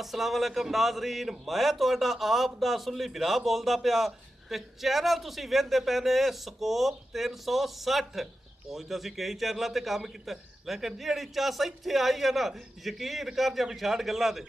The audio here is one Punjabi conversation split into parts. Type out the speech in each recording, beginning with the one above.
ਅਸਲਾਮ ਵਾਲੇਕਮ ਨਾਜ਼ਰੀਨ, ਮੈਂ ਤੁਹਾਡਾ ਆਪ ਦਾ ਸੁੱਲੀ ਬਿਰਾ ਬੋਲਦਾ ਪਿਆ ਤੇ ਚੈਨਲ ਤੁਸੀਂ ਵੇਖਦੇ ਪਏ ਨੇ ਸਕੋਪ 360 ਉਹ ਤਾਂ ਅਸੀਂ ਕਈ ਚੈਨਲਾਂ ਤੇ ਕੰਮ ਕੀਤਾ। ਲੇਕਿਨ ਜਿਹੜੀ ਚਾਸ ਇੱਥੇ ਆਈ ਹੈ ਨਾ, ਯਕੀਨ ਕਰ ਜਾਂ ਵਿਛਾੜ ਗੱਲਾਂ ਤੇ।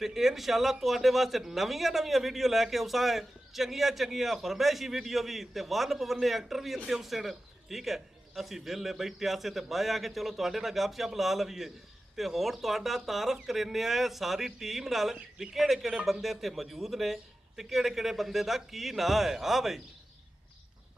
ਤੇ ਇਨਸ਼ਾਅੱਲਾ ਤੁਹਾਡੇ ਵਾਸਤੇ ਨਵੀਆਂ ਨਵੀਆਂ ਵੀਡੀਓ ਲੈ ਕੇ ਉਸਾ ਹੈ। ਚੰਗੀਆਂ ਚੰਗੀਆਂ ਫਰਮਾਇਸ਼ੀ ਵੀਡੀਓ ਵੀ ਤੇ ਵਨ ਪਵੰਨੇ ਐਕਟਰ ਵੀ ਇੱਥੇ ਉਸੇ ਠੀਕ ਹੈ, ਅਸੀਂ ਵਿਹਲੇ ਬੈਠੇ ਆਸੇ ਤੇ ਬਾਹਰ ਕੇ ਚਲੋ ਤੁਹਾਡੇ ਨਾਲ ਗੱਪਸ਼ਪ ਲਾ ਲਵੀਏ। ਤੇ ਹੁਣ ਤੁਹਾਡਾ ਤਾਰਫ ਕਰਨੇ ਆ ਸਾਰੀ ਟੀਮ ਨਾਲ ਵੀ ਕਿਹੜੇ ਕਿਹੜੇ ਬੰਦੇ ਇੱਥੇ ਮੌਜੂਦ ਨੇ ਤੇ ਕਿਹੜੇ ਕਿਹੜੇ ਬੰਦੇ ਦਾ ਕੀ ਨਾਂ ਹੈ। ਹਾਂ ਬਈ।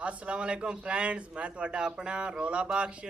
ਅਸਲਾਮ ਵਾਲੇਕੁਮ ਫਰੈਂਡਸ, ਮੈਂ ਤੁਹਾਡਾ ਆਪਣਾ ਰੋਲਾ ਬਖਸ਼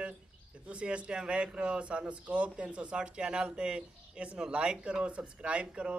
ਤੇ ਤੁਸੀਂ ਇਸ ਟਾਈਮ ਵੇਖ ਰਹੇ ਹੋ ਸਾਨੂੰ ਸਕੋਪ 360 ਚੈਨਲ ਤੇ ਇਸ ਨੂੰ ਲਾਈਕ ਕਰੋ ਸਬਸਕ੍ਰਾਈਬ ਕਰੋ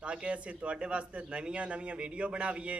ਤਾਂ ਕਿ ਅਸੀਂ ਤੁਹਾਡੇ ਵਾਸਤੇ ਨਵੀਆਂ ਨਵੀਆਂ ਵੀਡੀਓ ਬਣਾਵੀਏ।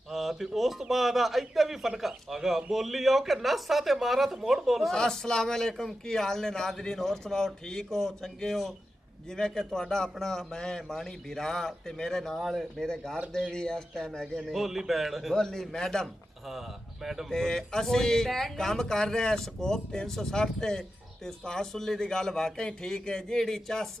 ਹਾਂ ਤੇ ਉਸ ਤੋਂ ਬਾਅਦ ਆ ਇੱਥੇ ਵੀ ਫਨਕਾ ਆਗਾ ਬੋਲੀ ਆਓ ਕਿ ਨਸਾ ਤੇ ਮਾਰਾ ਤੇ ਮੋੜ ਬੋਲ ਸਾ ਅਸਲਾਮ ਵਾਲੇਕਮ ਕੀ ਹਾਲ ਨੇ ਨਾਜ਼ਰੀਨ? ਹੋਰ ਸੁਣਾਓ ਠੀਕ ਹੋ ਚੰਗੇ ਹੋ? ਜਿਵੇਂ ਕਿ ਤੁਹਾਡਾ ਆਪਣਾ ਮੈਂ ਮਾਣੀ ਵੀਰਾ ਤੇ ਮੇਰੇ ਨਾਲ ਮੇਰੇ ਘਰ ਦੇ ਵੀ ਇਸ ਟਾਈਮ ਹੈਗੇ ਨੇ। ਬੋਲੀ ਬੈਣ ਬੋਲੀ ਮੈਡਮ। ਹਾਂ ਮੈਡਮ ਤੇ ਅਸੀਂ ਕੰਮ ਕਰ ਰਹੇ ਹਾਂ ਸਕੋਪ 360 ਤੇ ਤੇ ਉਸਤਾਦ ਸੁੱਲੀ ਦੀ ਗੱਲ ਵਾਕਈ ਠੀਕ ਹੈ। ਜਿਹੜੀ ਚਸ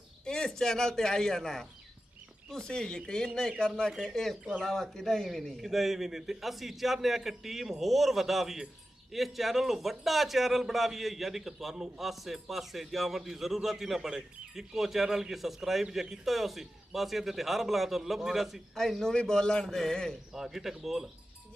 ਇਸ ਚੈਨਲ ਤੇ ਆਈ ਹੈ ਨਾ ਤੁਸੀਂ ਯਕੀਨ ਨਹੀਂ ਕਰਨਾ ਕਿ ਇਸ ਤੋਂ ਇਲਾਵਾ ਕਿਤੇ ਵੀ ਨਹੀਂ ਹੈ। ਕਿਤੇ ਵੀ ਨਹੀਂ ਤੇ ਅਸੀਂ ਚਾਹੁੰਦੇ ਆ ਕਿ ਟੀਮ ਹੋਰ ਵਧਾਵੀਏ। ਇਸ ਚੈਨਲ ਨੂੰ ਵੱਡਾ ਚੈਨਲ ਬਣਾਵੀਏ ਯਾਨੀ ਕਿ ਤੁਹਾਨੂੰ ਆਸੇ ਪਾਸੇ ਜਾਵਣ ਦੀ ਜ਼ਰੂਰਤ ਹੀ ਨਾ ਪੜੇ। ਇੱਕੋ ਚੈਨਲ ਕੀ ਸਬਸਕ੍ਰਾਈਬ ਜੇ ਕੀਤਾ ਹੋਇਆ ਸੀ ਬਸ ਇਹਦੇ ਤੇ ਹਰ ਬਲਾ ਤੁਹਾਨੂੰ ਲੱਭਦੀ ਰਹੀ। ਇਹਨੂੰ ਵੀ ਬੋਲਣ ਦੇ। ਹਾਂ ਗਿਟਕ ਬੋਲ।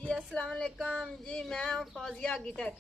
ਜੀ ਅਸਲਾਮ ਵਾਲੇਕਮ ਜੀ ਮੈਂ ਫੌਜ਼ੀਆ ਗਿਟਕ।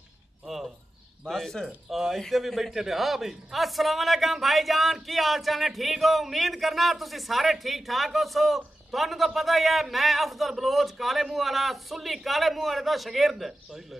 ਹਾਂ। ਬਸ। ਆ ਇੱਥੇ ਵੀ ਬੈਠੇ ਨੇ ਹਾਂ ਬਈ। ਅਸਲਾਮ ਵਾਲੇਕਮ ਭਾਈਜਾਨ ਕੀ ਹਾਲ ਚਾਲ ਨੇ? ਠੀਕ ਹੋ? ਉਮੀਦ ਕਰਨਾ ਤੁਸੀਂ ਸਾਰੇ ਠੀਕ ਠਾਕ ਹੋ ਸੋ ਤੁਹਾਨੂੰ ਤਾਂ ਪਤਾ ਹੀ ਹੈ ਮੈਂ ਅਫਜ਼ਲ ਬਲੋਚ ਕਾਲੇ ਮੂੰਹ ਵਾਲਾ ਸੁੱਲੀ ਕਾਲੇ ਮੂੰਹ ਵਾਲੇ ਦਾ ਸ਼ਾਗਿਰਦ।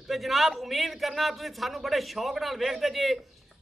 ਤੇ ਜਨਾਬ ਉਮੀਦ ਕਰਨਾ ਤੁਸੀਂ ਸਾਨੂੰ ਬੜੇ ਸ਼ੌਕ ਨਾਲ ਵੇਖਦੇ ਜੇ।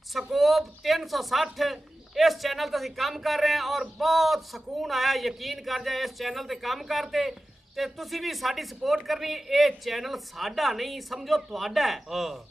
ਸਕੋਪ 360 ਇਸ ਚੈਨਲ ਤੇ ਅਸੀਂ ਕੰਮ ਕਰ ਰਹੇ ਹਾਂ ਔਰ ਬਹੁਤ ਸਕੂਨ ਆਇਆ ਯਕੀਨ ਕਰ ਜਾ ਇਸ ਚੈਨਲ ਤੇ ਕੰਮ ਕਰਦੇ ਤੇ ਤੁਸੀਂ ਵੀ ਸਾਡੀ ਸਪੋਰਟ ਕਰਨੀ ਇਹ ਚੈਨਲ ਸਾਡਾ ਨਹੀਂ ਸਮਝੋ ਤੁਹਾਡਾ ਹੈ।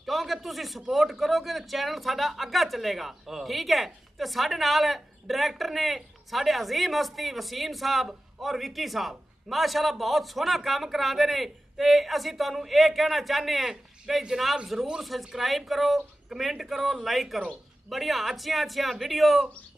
ਕਿਉਂਕਿ ਤੁਸੀਂ ਸਪੋਰਟ ਕਰੋਗੇ ਤਾਂ ਚੈਨਲ ਸਾਡਾ ਅੱਗਾ ਚੱਲੇਗਾ। ਠੀਕ ਹੈ? ਤੇ ਸਾਡੇ ਨਾਲ ਡਾਇਰੈਕਟਰ ਨੇ ਸਾਡੇ ਅਜ਼ੀਮ ਹਸਤੀ ਵਸੀਮ ਸਾਹਿਬ ਔਰ ਵਿੱਕੀ ਸਾਹਿਬ। ਮਾਸ਼ਾਅੱਲਾ ਬਹੁਤ ਸੋਹਣਾ ਕੰਮ ਕਰਾਉਂਦੇ ਨੇ। ਤੇ ਅਸੀਂ ਤੁਹਾਨੂੰ ਇਹ ਕਹਿਣਾ ਚਾਹੁੰਦੇ ਹਾਂ ਕਿ ਜਨਾਬ ਜ਼ਰੂਰ ਸਬਸਕ੍ਰਾਈਬ ਕਰੋ ਕਮੈਂਟ ਕਰੋ ਲਾਈਕ ਕਰੋ। ਬੜੀਆਂ ਅੱਛੀਆਂ ਅੱਛੀਆਂ ਵੀਡੀਓ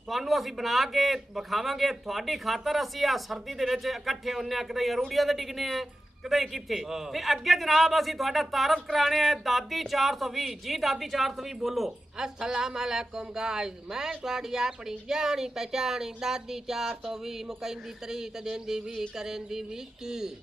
ਤੁਹਾਨੂੰ ਅਸੀਂ ਬਣਾ ਕੇ ਵਿਖਾਵਾਂਗੇ। ਤੁਹਾਡੀ ਖਾਤਰ ਅਸੀਂ ਆ ਸਰਦੀ ਦੇ ਵਿੱਚ ਇਕੱਠੇ ਹੁੰਨੇ ਆ ਕਦੇ ਅਰੂੜੀਆਂ ਤੇ ਡਿੱਗਨੇ ਆ ਕਦੇ ਕਿੱਥੇ। ਤੇ ਅੱਗੇ ਜਨਾਬ ਅਸੀਂ ਤੁਹਾਡਾ ਤਾਰਫ ਕਰਾਣੇ ਆ। ਦਾਦੀ 420 ਜੀ ਦਾਦੀ 420 ਬੋਲੋ। ਅਸਲਾਮ ਅਲੈਕੁਮ ਗਾਇਜ਼ ਮੈਂ ਤੁਹਾਡੀ ਆਪਣੀ ਜਾਣੀ ਪਹਿਚਾਣੀ। ਦਾਦੀ 420 ਮੁਕੈਂਦੀ ਤਰੀ ਤੇ ਦਿੰਦੀ ਵੀ ਕਰੇਂਦੀ ਵੀ ਕੀ।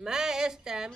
ਮੈਂ ਇਸ ਟਾਈਮ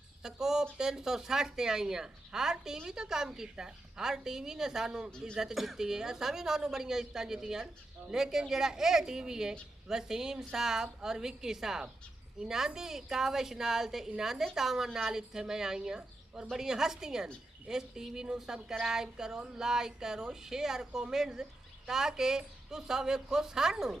ਸਕੋਪ 360 ਤੇ ਆਈ ਹਾਂ ਹਰ ਟੀਵੀ ਤੋਂ ਕੰਮ ਕੀਤਾ। ਹਰ ਟੀਵੀ ਨੇ ਸਾਨੂੰ ਇੱਜ਼ਤ ਦਿੱਤੀ ਹੈ। ਅਸਾਂ ਵੀ ਤੁਹਾਨੂੰ ਬੜੀਆਂ ਇੱਜ਼ਤਾਂ ਦਿੱਤੀਆਂ ਲੇਕਿਨ ਜਿਹੜਾ ਇਹ ਟੀਵੀ ਹੈ, ਵਸੀਮ ਸਾਹਿਬ ਔਰ ਵਿੱਕੀ ਸਾਹਿਬ, ਇਹਨਾਂ ਦੀ ਕਾਵਿਸ਼ ਨਾਲ ਤੇ ਇਹਨਾਂ ਦੇ ਤਾਵਨ ਨਾਲ ਇੱਥੇ ਮੈਂ ਆਈ ਹਾਂ ਔਰ ਬੜੀਆਂ ਹਸਤੀਆਂ ਨੇ। ਇਸ ਟੀਵੀ ਨੂੰ ਸਬਸਕ੍ਰਾਈਬ ਕਰੋ ਲਾਈਕ ਕਰੋ ਸ਼ੇਅਰ ਕਮੈਂਟਸ ਤਾਂ ਕਿ ਤੁਸੀਂ ਵੇਖੋ ਸਾਨੂੰ।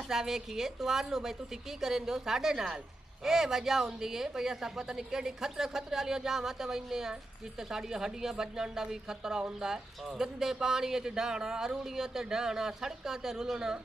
ਅਸਾਂ ਵੇਖੀਏ, ਤੁਹਾਨੂੰ ਬਈ ਤੁਸੀਂ ਕੀ ਕਰਨ ਦਿਓ ਸਾਡੇ ਨਾਲ? ਇਹ ਵਜ੍ਹਾ ਹੁੰਦੀ ਹੈ ਭਈ ਅਸਾਂ ਪਤਾ ਨਹੀਂ ਕਿਹੜੀ ਖਤਰੇ ਖਤਰੇ ਵਾਲੀਆਂ ਜਾਵਾਂ ਤੇ ਵੈਨੇ ਆ ਜਿੱਥੇ ਸਾਡੀਆਂ ਹੱਡੀਆਂ ਵੱਜਣ ਦਾ ਵੀ ਖਤਰਾ ਹੁੰਦਾ ਹੈ। ਗੰਦੇ ਪਾਣੀ 'ਚ ਡਾਣਾ ਅਰੂੜੀਆਂ ਤੇ ਡਾਣਾ ਸੜਕਾਂ ਤੇ ਰੁਲਣਾ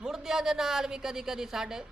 ਮੁਰਦਿਆਂ ਦੇ ਨਾਲ ਵੀ ਕਦੀ ਕਦੀ ਸਾਡੇ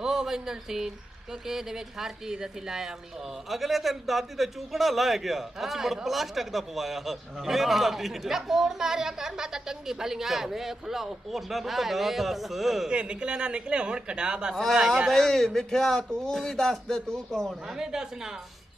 ਹੋ ਵੈਂਦਣ ਸੀਨ। ਕਿਉਂਕਿ ਇਹਦੇ ਵਿੱਚ ਹਰ ਚੀਜ਼ ਅਸੀਂ ਲਾਇਆ ਆਉਣੀ ਹਾਂ, ਅਗਲੇ ਦਿਨ ਦਾਦੀ ਤੇ ਚੂਕਣਾ ਲਾਇਆ ਗਿਆ। ਅਸੀਂ ਮੁੜ ਪਲਾਸਟਿਕ ਦਾ ਪਵਾਇਆ। ਇਹ ਨੀ ਦਾਦੀ ਮੈਂ ਕੋੜ ਮਾਰਿਆ ਕਰ ਮੈਂ ਤਾਂ ਚੰਗੀ ਭਲੀਆਂ ਵੇਖ ਲਓ। ਉਹਨਾਂ ਨੂੰ ਤਾਂ ਨਾ ਦੱਸ। ਤੇ ਨਿਕਲੇ ਨਾ ਨਿਕਲੇ ਹੁਣ ਕਢਾ ਬਸ ਆ ਆ ਬਈ ਮਿੱਠਿਆ ਤੂੰ ਵੀ ਦੱਸ ਦੇ ਤੂੰ ਕੌਣ ਹੈ? ਮੈਂ ਦੱਸਣਾ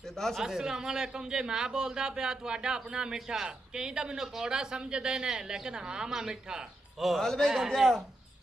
ਤੇ ਦੱਸ ਦੇ ਅਸਲਾਮ ਵਾਲੇਕਮ ਜੇ ਮੈਂ ਬੋਲਦਾ ਪਿਆ ਤੁਹਾਡਾ ਆਪਣਾ ਮਿੱਠਾ। ਕਈ ਤਾਂ ਮੈਨੂੰ ਕੌੜਾ ਸਮਝਦੇ ਨੇ ਲੇਕਿਨ ਹਾਂ ਮੈਂ ਮਿੱਠਾ। ਹਾਂ। ਹਾਲ ਬਈ ਗੰਜਾ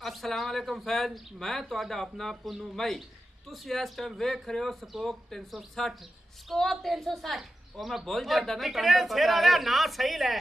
ਅਸਲਾਮ ਵਾਲੇਕਮ ਫੈਨ ਮੈਂ ਤੁਹਾਡਾ ਆਪਣਾ ਪੁੰਨੂ ਮਈ। ਤੁਸੀਂ ਇਸ ਟਾਈਮ ਵੇਖ ਰਹੇ ਹੋ ਸਕੋਪ 360 ਸਕੋਪ 360 ਉਹ ਮੈਂ ਭੁੱਲ ਜਾਂਦਾ ਨਾ ਤੁਹਾਨੂੰ ਸਿਰ ਵਾਲਿਆ ਹੈ। ਨਾ ਸਹੀ ਲੈ।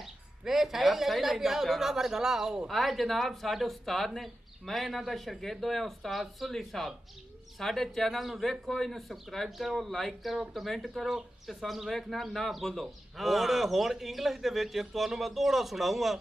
ਵੇ ਸਹੀ ਲੈਂਦਾ ਪਿਆ ਉਹਨੂੰ ਨਾ। ਵਰਗਲਾ ਉਹ ਆਏ ਜਨਾਬ ਸਾਡੇ ਉਸਤਾਦ ਨੇ। ਮੈਂ ਇਹਨਾਂ ਦਾ ਸ਼ਾਗਿਰਦ ਹੋਇਆ ਉਸਤਾਦ ਸੁਲੀ ਸਾਹਿਬ। ਸਾਡੇ ਚੈਨਲ ਨੂੰ ਵੇਖੋ ਇਹਨੂੰ ਸਬਸਕ੍ਰਾਈਬ ਕਰੋ ਲਾਈਕ ਕਰੋ ਕਮੈਂਟ ਕਰੋ ਤੇ ਸਾਨੂੰ ਵੇਖਣਾ ਨਾ ਭੁੱਲੋ। ਹੁਣ ਹੁਣ ਇੰਗਲਿਸ਼ ਦੇ ਵਿੱਚ ਇੱਕ ਤੁਹਾਨੂੰ ਮੈਂ ਦੋੜਾ ਸੁਣਾਉਂਗਾ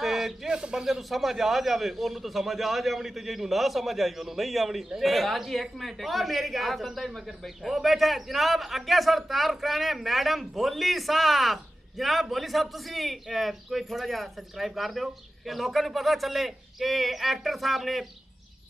ਤੇ ਜਿਸ ਬੰਦੇ ਨੂੰ ਸਮਝ ਆ ਜਾਵੇ ਉਹਨੂੰ ਤਾਂ ਸਮਝ ਆ ਜਾਵਣੀ ਤੇ ਜਿਹਨੂੰ ਨਾ ਸਮਝ ਆਈ ਉਹਨੂੰ ਨਹੀਂ ਆਵਣੀ। ਰਾਜੀ ਇੱਕ ਮਿੰਟ ਇੱਕ ਉਹ ਮਿੰਟ। ਮੇਰੀ ਗੱਲ ਆਹ ਸੁਣ। ਬੰਦਾ ਹੀ ਮਗਰ ਬੈਠਾ। ਹੈ। ਉਹ ਬੈਠਾ ਹੈ। ਜਨਾਬ ਅੱਗੇ ਸਰ ਕਰਾਣੇ ਮੈਡਮ ਬੋਲੀ ਸਾਹਿਬ। ਜਨਾਬ ਬੋਲੀ ਸਾਹਿਬ ਤੁਸੀਂ ਕੋਈ ਥੋੜਾ ਜਿਹਾ ਸਬਸਕ੍ਰਾਈਬ ਕਰ ਦਿਓ। ਕਿ ਲੋਕਾਂ ਨੂੰ ਪਤਾ ਚੱਲੇ ਕਿ ਐਕਟਰ ਸਾਹਿਬ ਨੇ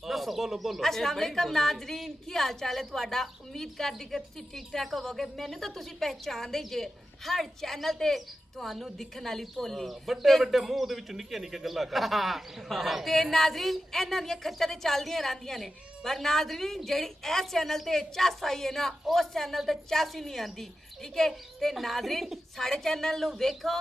ਹਾਂ, ਬੋਲੋ ਬੋਲੋ। ਅਸਲਾਮ ਅਲੈਕਮ ਨਾਜ਼ਰੀਨ ਕੀ ਹਾਲ ਚਾਲ ਹੈ ਤੁਹਾਡਾ? ਉਮੀਦ ਕਰਦੀ ਕਿ ਤੁਸੀਂ ਠੀਕ ਠਾਕ ਹੋਵੋਗੇ। ਮੈਨੂੰ ਤਾਂ ਤੁਸੀਂ ਪਹਿਚਾਣਦੇ ਜੇ। ਹਰ ਚੈਨਲ ਤੇ ਤੁਹਾਨੂੰ ਦਿਖਣ ਵਾਲੀ ਭੋਲੀ। ਵੱਡੇ ਵੱਡੇ ਮੂੰਹ ਦੇ ਵਿੱਚ ਨਿੱਕੀਆਂ ਨਿੱਕੀਆਂ ਗੱਲਾਂ ਕਰ। ਤੇ ਨਾਜ਼ਰੀਨ ਇਹਨਾਂ ਦੀਆਂ ਖੱਚਾਂ ਤੇ ਚੱਲਦੀਆਂ ਰਹਿੰਦੀਆਂ ਨੇ। ਪਰ ਨਾਜ਼ਰੀਨ ਜਿਹੜੀ ਇਸ ਚੈਨਲ ਤੇ ਚੱਸ ਆਈ ਹੈ ਨਾ ਉਸ ਚੈਨਲ ਤੇ ਚੱਸ ਹੀ ਨਹੀਂ ਆਂਦੀ ਠੀਕ ਹੈ? ਤੇ ਨਾਜ਼ਰੀਨ ਸਾਡੇ ਚੈਨਲ ਨੂੰ ਵੇਖੋ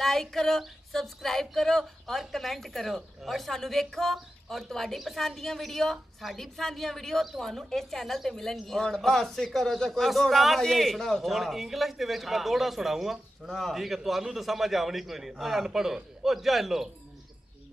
ਲਾਈਕ ਕਰੋ ਸਬਸਕ੍ਰਾਈਬ ਕਰੋ ਔਰ ਕਮੈਂਟ ਕਰੋ। ਔਰ ਸਾਨੂੰ ਵੇਖੋ ਔਰ ਤੁਹਾਡੀ ਪਸੰਦ ਦੀਆਂ ਵੀਡੀਓ ਸਾਡੀ ਪਸੰਦ ਦੀਆਂ ਵੀਡੀਓ ਤੁਹਾਨੂੰ ਇਸ ਚੈਨਲ ਤੇ ਮਿਲਣਗੀਆਂ। ਹੁਣ ਬਸ ਕਰੋ ਜੇ ਕੋਈ ਦੋੜਾ ਉਸਤਾਦ ਜੀ, ਸੁਣਾਓ ਹੁਣ। ਇੰਗਲਿਸ਼ ਦੇ ਵਿੱਚ ਮੈਂ ਦੋੜਾ ਸੁਣਾਉਂਗਾ ਸੁਣਾ ਠੀਕ ਹੈ ਤੁਹਾਨੂੰ ਤਾਂ ਸਮਝ ਆਵਣੀ ਕੋਈ ਨਹੀਂ। ਓਏ ਅਨਪੜੋ ਉਹ ਜਾਇਲੋ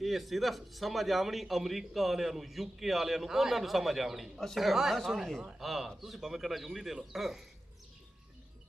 ਇਹ ਸਿਰਫ ਸਮਝ ਆਵਣੀ ਅਮਰੀਕਾ ਵਾਲਿਆਂ ਨੂੰ ਯੂਕੇ ਵਾਲਿਆਂ ਨੂੰ ਉਹਨਾਂ ਨੂੰ ਸਮਝ ਆਵਣੀ। ਅਸੀਂ ਨਾ ਸੁਣੀਏ। ਹਾਂ ਤੁਸੀਂ ਭਾਵੇਂ ਕਰਨਾ ਜੁੰਗਲੀ ਦੇ ਲਓ।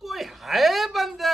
ਕੋਈ ਹੈ ਬੰਦਾ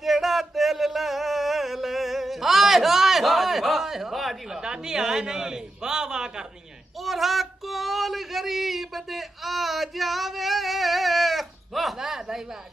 ਜਿਹੜਾ ਦਿਲ ਲੈ ਲੈ ਹਾਏ ਹਾਏ ਹਾਏ ਵਾਹ ਜੀ ਵਾਹ। ਦਾਦੀ ਆਏ ਨਹੀਂ ਵਾਹ ਵਾਹ ਕਰਨੀ ਹੈ ਔਰਾ ਕੋਲ ਗਰੀਬ ਦੇ ਆ ਜਾਵੇ ਵਾਹ। ਵਾਹ ਭਾਈ ਵਾਹ।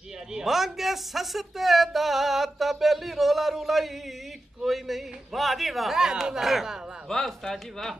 ਜੀ ਆ। ਮੰਗੇ ਸਸਤੇ ਦਾ ਤਬੇਲੀ ਰੋਲਾ ਰੁਲਾਈ ਕੋਈ ਨਹੀਂ ਵਾਹ ਜੀ ਵਾਹ। ਵਾਹ ਜੀ ਵਾਹ। ਵਾਹ ਵਾਹ। ਵਾਹ ਉਸਤਾਦ ਜੀ ਵਾਹ।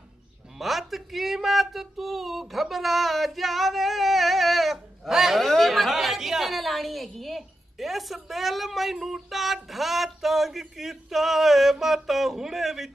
ਮਤ ਕੀਮਤ ਤੂੰ ਘਬਰਾ ਜਾਵੇ ਹਾਏ ਕੀਮਤ ਕਿਸੇ ਨੇ ਲਾਣੀ ਹੈਗੀ ਏ ਇਸ ਦਿਲ ਮੈਨੂੰ ਡਾਢਾ ਤੰਗ ਕੀਤਾ ਏ ਮੈਂ ਹੁਣੇ ਵਿੱਚ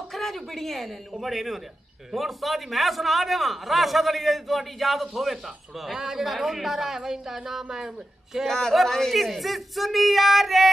ਤਾਂ ਕੱਲ ਸੁਣਾ ਬੌਖਰਾਂ ਜੁ ਬਿੜੀਆਂ ਇਹਨਾਂ ਉਹ ਨੂੰ ਬੜੇ ਨੇ ਹੁੰਦੇ ਹੁਣ ਸਾਦੀ ਮੈਂ ਸੁਣਾ ਦੇਵਾਂ ਰਾਸ਼ਦ ਅਲੀ ਦੀ ਤੁਹਾਡੀ ਇਜਾਜ਼ਤ ਹੋਵੇ ਤਾਂ ਆ ਜਿਹੜਾ ਰੋਂਦਾ ਰਹਿ ਵੈਂਦਾ ਨਾ ਮੈਂ ਯਾਦ ਆਈ ਕਿਸ ਸੁਨੀਆ ਰੇ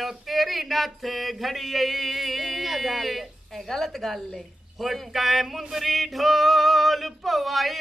ਉਹ ਤੇਰੀ ਨੱਥ ਘੜੀ ਆਈ ਇਹ ਗਲਤ ਗੱਲ ਏ ਹੋਏ ਕੈ ਮੁੰਦਰੀ ਢੋਲ ਪਵਾਈ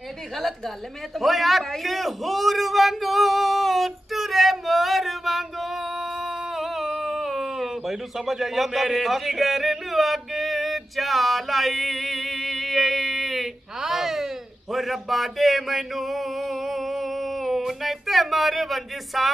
ਇਹ ਵੀ ਗਲਤ ਗੱਲ ਏ ਮੈਂ ਤਾਂ ਹੋਏ ਅੱਖ। ਹੂਰ ਵਾਂਗੂ ਮੈਨੂੰ ਸਮਝ ਆਈ ਆ ਮੇਰੇ ਜਿਗਰ ਨੂੰ ਅੱਗ ਚਾਲਾਈ ਹਾਏ। ਹੋ ਰੱਬਾ ਦੇ ਮੈਨੂੰ ਨਹੀਂ ਤੇ ਮਰ ਵੰਜਸਾ।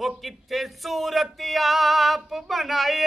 ਉਹ ਕਿੱਥੇ ਸੂਰਤ ਆਪ ਬਣਾਈ?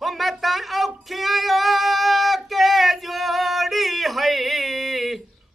ਹੋ ਮੈਂ ਤਾਂ ਔਖਿਆਂ ਕੇ ਜੋੜੀ ਹੈ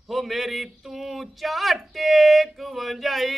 ਹੋ ਮੇਰੀ ਤੂੰ ਚਾਟੇਕ ਵੰਜਾਈ।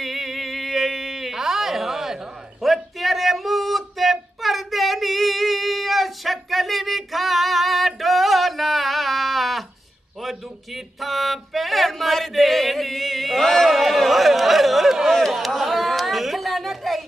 ਹਾਏ ਹਾਏ ਹਾਏ। ਹੋ ਤੇਰੇ ਮੂੰਹ ਤੇ ਪਰਦੇ ਨੀ ਸ਼ਕਲ ਵਿਖਾ ਡੋਲਾ ਉਹ ਦੁਖੀ ਥਾਂ ਪੇ ਮਰਦੇ ਨੀ। ਆਹ, ਖਲਾਨਤ ਆਈ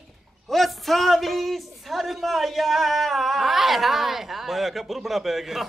ਹੋ ਸਾਵੀ ਸਰਮਾਇਆ। ਹਾਏ ਹਾਏ ਹਾਏ। ਮੈਂ ਆਖਿਆ ਬੁਰਬਣਾ ਪੈ ਗਿਆ।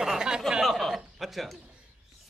ਅੱਛਾ।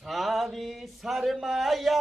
ਸਾਵੀ ਸਰਮਾਇਆ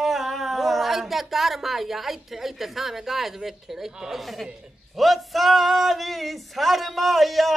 ਉਹ ਇੱਥੇ ਕਰ ਮਾਇਆ ਇੱਥੇ ਇੱਥੇ ਸਾਵੇਂ ਗਾਇਜ਼ ਵੇਖਣ ਇੱਥੇ ਹੋ। ਸਾਵੀ ਸਰਮਾਇਆ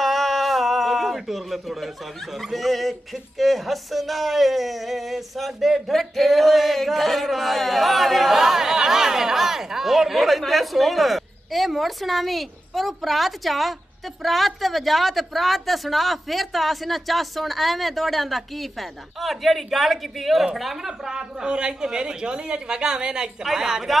ਵੀ ਟੋਰ ਲੈ ਥੋੜਾ ਜਿਹਾ ਸਾਰੀ ਸਾਰੀ ਦੇਖ ਕੇ ਹੱਸਣਾ ਏ ਸਾਡੇ ਢੱਠੇ ਹੋਏ ਘਰ ਮਾਇਆ। ਹਾਏ ਹਾਏ ਹਾਏ ਹੋਰ ਮੋੜ ਇੰਨੇ ਸੋਹਣ। ਇਹ ਮੋੜ ਸੁਣਾਵੀਂ ਪਰ ਉਹ ਪ੍ਰਾਤ ਚਾ ਤੇ ਪ੍ਰਾਤ ਤੇ ਵਜਾ ਤੇ ਪ੍ਰਾਤ ਤੇ ਸੁਣਾ ਫਿਰ ਤਾਂ ਅਸੀਂ ਨਾ ਚਾ ਸੁਣ ਐਵੇਂ ਦੋੜਿਆਂ ਦਾ ਕੀ ਫਾਇਦਾ? ਆ ਜਿਹੜੀ ਗੱਲ ਕੀਤੀ ਉਹ ਫੜਾਵੇਂ ਨਾ ਬਰਾਤ ਉਹ ਰਾਈ ਤੇ ਮੇਰੀ ਝੋਲੀ ਵਿੱਚ ਵਗਾਵੇਂ ਨਾ ਇੱਥੇ ਆਇਆ ਵਜਾ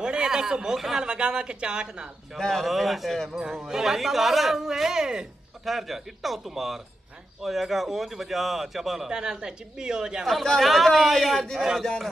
ਹੁਣ ਇਹ ਦੱਸੋ ਮੁੱਕ ਨਾਲ ਵਗਾਵਾਂ ਕਿ ਚਾਟ ਨਾਲ? ਆਈ ਕਰ ਠਹਿਰ ਜਾ ਇੱਟਾਂ ਉਤੋਂ ਮਾਰ। ਓਏ ਹੈਗਾ ਉਂਝ ਵਜਾ ਚਬਾਲਾ ਤਾਂ ਨਾਲ ਤਾਂ ਚਿੱਬੀ ਹੋ ਜਾਵਾਂ। ਜਾ ਯਾਰ ਜਿਵੇਂ ਜਾਣਾ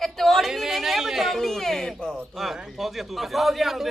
ਇਹ ਤੋੜਨੀ ਨਹੀਂ ਪਾਓ ਤੂੰ ਹਾਂ। ਫੌਜੀਆ ਤੂੰ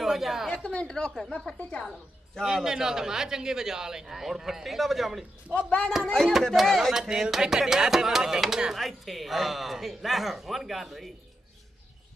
ਵਜਾ। ਇੱਕ ਮਿੰਟ ਰੁਕ ਮੈਂ ਫੱਟੇ ਚਾ ਲਵਾਂ। ਇਹਨੇ ਨਾਲ ਤਾਂ ਮੈਂ ਚੰਗੇ ਵਜਾ ਲੈ ਹੁਣ ਫੱਟੀ ਨਾ ਵਜਾਵਣੀ? ਉਹ ਬਹਿਣਾ ਨਹੀਂ ਇੱਥੇ ਬਹਿ ਉੱਤੇ ਇੱਥੇ ਇੱਥੇ ਕੱਢਿਆ ਤੇ ਮੈਂ ਚਾਹੀਦਾ ਇੱਥੇ। ਹਾਂ। ਲੈ ਹੁਣ ਗੱਲ ਹੋਈ।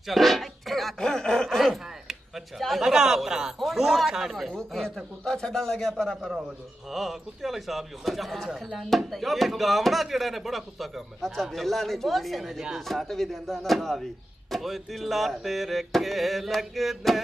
ਚੱਲ। ਇੱਥੇ ਰੱਖ। ਹਾਏ ਹਾਏ ਅੱਛਾ। ਵਗਾ ਭਰਾ। ਹੁਣ ਦੂਰ ਬਾਹਰ ਛੱਡ ਦੇ। ਉਹ ਕੀ ਇੱਥੇ ਕੁੱਤਾ ਛੱਡਣ ਲੱਗਿਆ ਪਰਾ ਪਰਾ ਹੋ ਜੋ। ਹਾਂ ਕੁੱਤੇ ਵਾਲਾ ਹਿਸਾਬ ਹੀ ਹੁੰਦਾ। ਅੱਛਾ। ਖਲਾਨਤ ਆਈ ਇਹ ਗਾਵਣਾ ਜਿਹੜਾ ਨੇ? ਬੜਾ ਕੁੱਤਾ ਕੰਮ ਹੈ। ਅੱਛਾ ਵੇਲਾ ਨਹੀਂ ਚੁਗਣੀਆਂ ਨੇ ਜੇ ਕੋਈ ਸੱਟ ਵੀ ਦਿੰਦਾ ਨਾ ਨਾ ਵੀ। ਓਏ ਦਿਲਾ ਤੇਰੇ ਕੇ ਲੱਗਦੇ।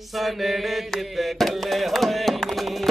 ਸਨੇੜੇ ਜਿੱਤੇ ਗੱਲੇ ਹੋਏ ਨੀ।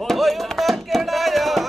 ਓਏ ਉਹਨਾਂ ਕਿਹੜਾ ਆ?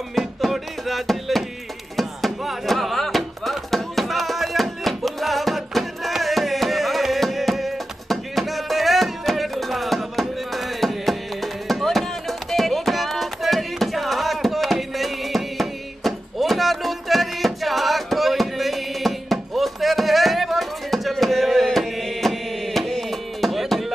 ਲੰਮੀ ਤੋੜੀ ਰੱਜ ਲਈ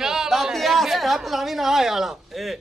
ਦਾਦੀ ਨੂੰ ਆ ਸਟੈਪ ਲਾਵੀ ਨਾ ਆਏ ਵਾਲਾ। ਇਹ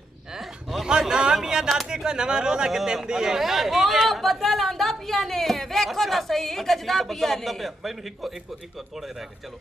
ਆ ਨਾਮ ਹੀ ਆ ਦਾਦੀ ਕੋਈ ਨਵਾਂ ਰੋਲਾ ਕਿ ਦਿੰਦੀ ਹੈ। ਉਹ ਬੱਦਲ ਆਂਦਾ ਪਿਆ ਨੇ। ਵੇਖੋ ਤਾਂ ਸਹੀ ਗੱਜਦਾ ਪਿਆ ਨੇ। ਮੈਨੂੰ ਇੱਕੋ ਇੱਕੋ ਇੱਕੋ ਥੋੜਾ ਜਿਹਾ ਰਹਿ ਗਿਆ ਚਲੋ।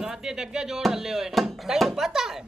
ਦਾਦੀ ਅੱਗੇ ਜੋੜ ਹੱਲੇ ਹੋਏ ਨੇ। ਤੈਨੂੰ ਪਤਾ ਹੈ?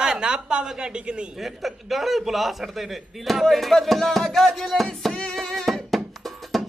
ਆ ਨਾਪਾ ਵਗਾ ਡਿਗਨੀ। ਇੱਕ ਤਾਂ ਗਾਣੇ ਬੁਲਾ ਛੱਡਦੇ ਨੇ। ਕੋਈ ਬਦਲਾ ਗੱਜ ਲਈ ਸੀ।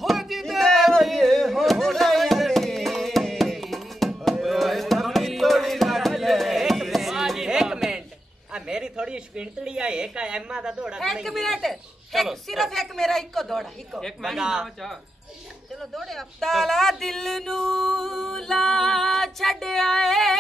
ਹੋ ਜੀ ਦੇ ਹੋ ਨਹੀਂ। ਓਏ ਮੇਰੀ ਥੋੜੀ ਸ਼ਕਿੰਤੜੀ ਆ ਇੱਕ ਆ ਐਮਾ ਦਾ ਦੋੜਾ ਇੱਕ ਮਿੰਟ ਇੱਕ ਸਿਰਫ ਇੱਕ ਮੇਰਾ ਇੱਕੋ ਦੌੜਾ ਇੱਕੋ। ਇੱਕ ਮਿੰਟ ਬਗਾ। ਨਾ ਚਾ ਚਲੋ ਦੌੜਿਆ ਤਾਲਾ ਦਿਲ ਨੂੰ ਲਾ ਛੱਡਿਆ ਏ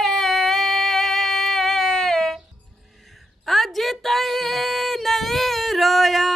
ਅੱਜ ਤਾਈ ਨਹੀਂ ਰੋਇਆ।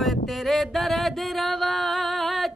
ਵੇ ਤੇਰੇ ਦਰਦ ਰਵਾ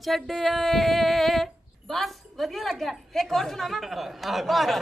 ਛੱਡਿਆ ਏ ਬਸ ਵਧੀਆ ਲੱਗਾ ਇੱਕ ਹੋਰ ਸੁਣਾਵਾਂ? ਚੌਕਾਰ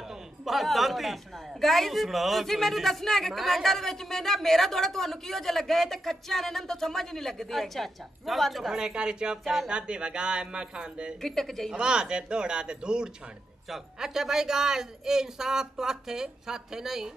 ਤੂੰ ਬਸ ਦਾਦੀ ਗਾਇਜ਼ ਤੂੰ। ਸੁਣਾ ਤੁਸੀਂ ਮੈਨੂੰ। ਦੱਸਣਾ ਹੈ ਕਿ ਕਮੈਂਟਾਂ ਦੇ ਵਿੱਚ ਮੈਂ ਨਾ ਮੇਰਾ ਦੌੜਾ ਤੁਹਾਨੂੰ ਕਿਹੋ ਜਿਹਾ ਲੱਗਾ ਹੈ ਤੇ ਕੱਚਿਆਂ ਨੇ ਨਾ ਤਾਂ ਸਮਝ ਹੀ ਨਹੀਂ ਲੱਗਦੀ ਹੈਗੀ। ਅੱਛਾ ਅੱਛਾ। ਮੂੰਹ ਬੰਦ ਕਰ ਹੁਣੇ ਕਰ ਚੁੱਪ ਕਰ। ਦਾਦੀ ਵਗਾ ਐਮਾ ਖਾਨ ਦੇ। ਗਿਟਕ ਜਈ ਆਵਾਜ਼ ਹੈ ਦੋੜਾ ਤੇ ਧੂੜ ਛਾਣ ਦੇ। ਚੱਲ। ਅੱਛਾ ਭਾਈ ਗਾਇਸ ਇਹ ਇਨਸਾਫ ਤੁਹਾਥੇ ਸਾਥੇ ਨਹੀਂ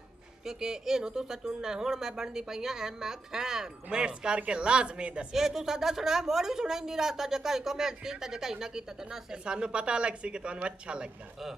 ਕਿਉਂਕਿ ਇਹਨੂੰ ਤੁਸੀਂ ਚੁਣਨਾ। ਹੁਣ ਮੈਂ ਬਣਦੀ ਪਈ ਆ ਐਮ ਖਾਨ ਕਮੈਂਟਸ ਕਰਕੇ ਲਾਜ਼ਮੀ ਦੱਸ। ਇਹ ਤੂੰ ਸਾਡਾ ਸੁਣਾ ਮੋੜੀ ਸੁਣਾਈਂਦੀ ਰਾਸਤਾ ਜੇ ਕਈ ਕਮੈਂਟ ਕੀਤਾ ਜੇ ਕਈ ਨਾ ਕੀਤਾ ਤੇ ਨਾ ਸਹੀ। ਸਾਨੂੰ ਪਤਾ ਲੱਗ ਸੀ ਕਿ ਤੁਹਾਨੂੰ ਅੱਛਾ ਲੱਗਾ। ਹਾਂ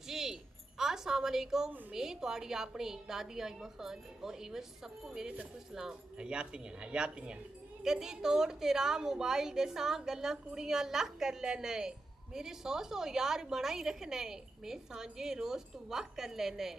जी अस्सलाम वालेकुम मैं ਤੁਹਾਡੀ ਆਪਣੀ ਦਾਦੀ ਆਇਮਾ ਖਾਨ ਔਰ ਇਵਨ ਸਭ ਨੂੰ ਮੇਰੇ ਤਰਫੋਂ ਸਲਾਮ ਹਯਾਤੀਆਂ ਹਯਾਤੀਆਂ ਕਦੀ ਤੋੜ ਤੇਰਾ ਮੋਬਾਈਲ ਦੇ ਸਾਂ ਗੱਲਾਂ ਕੁੜੀਆਂ ਲੱਖ ਕਰ ਲੈਣੇ ਮੇਰੇ ਸੌ ਸੌ ਯਾਰ ਬਣਾਈ ਰੱਖਣੇ ਮੈਂ ਸਾਂਝੇ ਰੋਜ਼ ਤੂੰ ਵਕ ਕਰ ਲੈਣੇ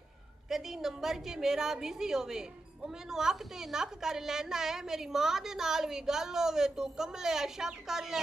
ਕਦੀ ਨੰਬਰ 'ਚ ਮੇਰਾ ਬਿਜ਼ੀ ਹੋਵੇ ਉਹ ਮੈਨੂੰ ਅੱਖ ਤੇ ਨੱਕ ਕਰ ਲੈਣਾ ਹੈ ਮੇਰੀ ਮਾਂ ਦੇ ਨਾਲ ਵੀ ਗੱਲ ਹੋਵੇ ਤੂੰ ਕਮਲੇ ਸ਼ੱਕ ਕਰ ਲੈ।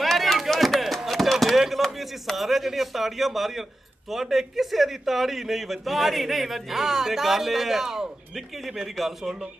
ਵੈਰੀ ਗੁੱਡ ਅੱਛਾ ਵੇਖ ਲਓ ਵੀ ਅਸੀਂ ਸਾਰੇ ਜਿਹੜੀਆਂ ਤਾੜੀਆਂ ਮਾਰੀਆਂ ਤੁਹਾਡੇ ਕਿਸੇ ਦੀ ਤਾੜੀ ਨਹੀਂ ਵੱਜੀ। ਤਾੜੀ ਨਹੀਂ ਵੱਜੀ। ਤੇ ਗੱਲ ਇਹ ਹੈ। ਨਿੱਕੀ ਜੀ ਮੇਰੀ ਗੱਲ ਸੁਣ ਲਓ।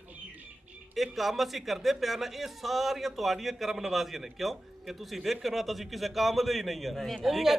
ਇਹ ਕੰਮ ਅਸੀਂ ਕਰਦੇ ਪਿਆ ਨਾ ਇਹ ਸਾਰੀਆਂ ਤੁਹਾਡੀਆਂ ਕਰਮ ਨਵਾਜ਼ੀਆਂ ਨੇ ਕਿਉਂ? ਕਿ ਤੁਸੀਂ ਵੇਖਣ ਵਾਲਾ ਤੁਸੀਂ ਕਿਸੇ ਕੰਮ ਦੇ ਹੀ ਨਹੀਂ ਆ। ਠੀਕ ਹੈ?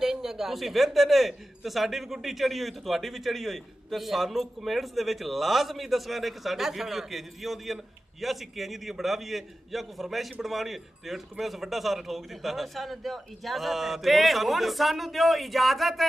ਤੁਸੀਂ ਵੇਖਦੇ ਨੇ ਤੇ ਸਾਡੀ ਵੀ ਗੁੱਡੀ ਚੜੀ ਹੋਈ ਤੇ ਤੁਹਾਡੀ ਵੀ ਚੜੀ ਹੋਈ ਤੇ ਸਾਨੂੰ ਕਮੈਂਟਸ ਦੇ ਵਿੱਚ ਲਾਜ਼ਮੀ ਦੱਸਣਾ ਨੇ ਕਿ ਸਾਡੀ ਵੀਡੀਓ ਕਿੰਜ ਦੀ ਆਉਂਦੀ ਹੈ ਜਾਂ ਅਸੀਂ ਕਿੰਜ ਦੀ ਬਣਾਵੀਏ ਜਾਂ ਕੋਈ ਫਰਮਾਇਸ਼ੀ ਬਣਵਾਣੀ ਹੈ ਤੇ ਇਟ ਕਮੈਂਟਸ ਵੱਡਾ ਸਾਰਾ ਠੋਕ ਦਿੱਤਾ। ਹੁਣ ਸਾਨੂੰ ਦਿਓ ਇਜਾਜ਼ਤ ਤੇ ਹੁਣ ਸਾਨੂੰ ਦਿਓ ਇਜਾਜ਼ਤ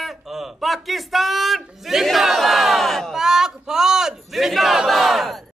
ਪਾਕਿਸਤਾਨ ਜ਼ਿੰਦਾਬਾਦ। ਪਾਕ ਫੌਜ ਜ਼ਿੰਦਾਬਾਦ।